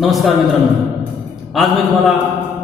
नमस्कार मित्रांनो. आज मी तुम्हाला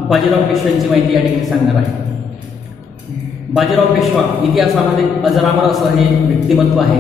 बाजीराव पेशव्यांची माहिती या ठिकाणी सांगणार आहे. बाजीराव पेशवा इतिहासामध्ये अजरामर असं हे व्यक्तिमत्व आहे.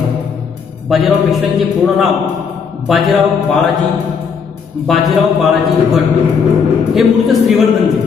बाजीराव पेशव्यांचे पूर्ण नाव बाजीराव बाळाजी बाजीराव बाळाजी भट हे मूळचे श्रीवर्धनचे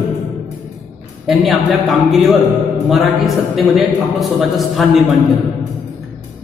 यांनी आपल्या कामगिरीवर मराठी सत्तेमध्ये आपलं स्वतःचं स्थान निर्माण केलं.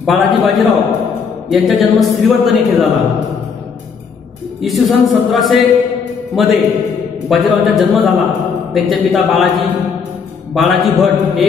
बाळाजी बाजीराव यांचा जन्म श्रीवर्धन येथे झाला. इसवी सन सतराशे मध्ये बाजीरावांचा जन्म झाला. त्यांचे पिता बाळाजी बाळाजी भट हे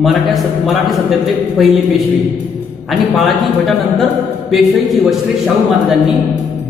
मराठ्या मराठी सत्तेतले पहिले पेशवे. आणि बाळाजी भटानंतर पेशवेची वस्त्रे शाहू महाराजांनी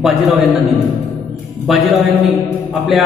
बाजीराव यांना दिली बाजीराव यांनी आपल्या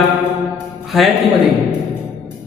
हयातीमध्ये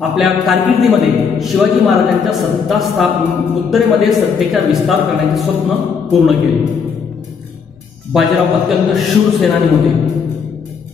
आपल्या कारकिर्दीमध्ये शिवाजी महाराजांच्या सत्ता स्थाप उत्तरेमध्ये सत्तेचा विस्तार करण्याचे स्वप्न पूर्ण केले. बाजीराव अत्यंत शूर सेनानी होते.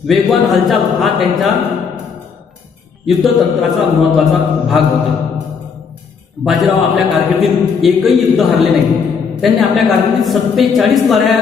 वेगवान हालचाल हा त्यांच्या युद्धतंत्राचा महत्त्वाचा भाग होता. बाजीराव आपल्या कारकिर्दीत एकही युद्ध हरले नाही. त्यांनी आपल्या कारकिर्दीत सत्तेचाळीस लढ्या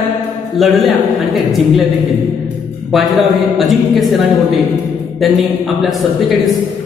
लढल्या आणि ते जिंकल्या देखील. बाजीराव हे अजिंक्य सेनानी होते. त्यांनी आपल्या सत्तेचाळीस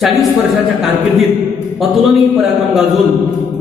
चाळीस वर्षाच्या कारकिर्दीत अतुलनीय पराक्रम गाजवून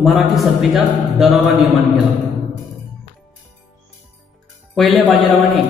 मराठी सत्तेचा दरारा निर्माण केला. पहिल्या बाजीरावाने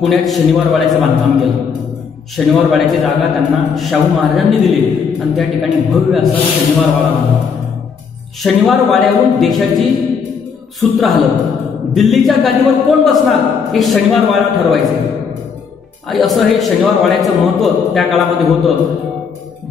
पुण्यात शनिवार वाड्याचं बांधकाम केलं. शनिवार वाड्याची जागा त्यांना शाहू महाराजांनी दिली आणि त्या ठिकाणी भव्य असा शनिवार वाडा बांधला शनिवार वाड्यावरून देशाची सूत्र हलत दिल्लीच्या गादीवर कोण बसणार हे शनिवार वाडा ठरवायचे. आणि असं हे शनिवार वाड्याचं महत्त्व त्या काळामध्ये होतं.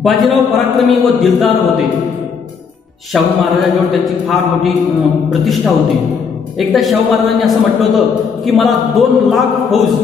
बाजीराव पराक्रमी व दिलदार होते. शाहू महाराजांजवळ त्यांची फार मोठी प्रतिष्ठा होती. एकदा शाहू महाराजांनी असं म्हटलं होतं की मला दोन लाख फौज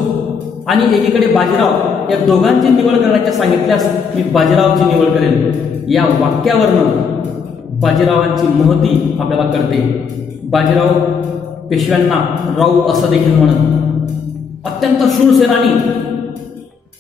आणि एकीकडे बाजीराव या दोघांची निवड करण्याच्या सांगितल्यास मी बाजीरावची निवड करेन. या वाक्यावरनं बाजीरावांची महती आपल्याला कळते. बाजीराव पेशव्यांना राऊ असं देखील म्हणत. अत्यंत शूरसेनानी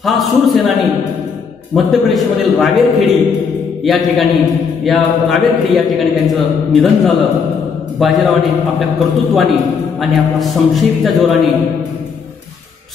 हा शूरसेनानी मध्य प्रदेशमधील रावेरखेडी या ठिकाणी या रावेरखेडी या ठिकाणी त्यांचं निधन झालं. बाजीरावाने आपल्या कर्तृत्वाने आणि आपल्या संशयीच्या जोराने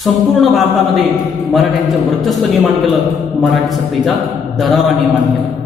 संपूर्ण भारतामध्ये मराठ्यांचं वर्चस्व निर्माण केलं मराठी सत्तेचा दरारा निर्माण केला.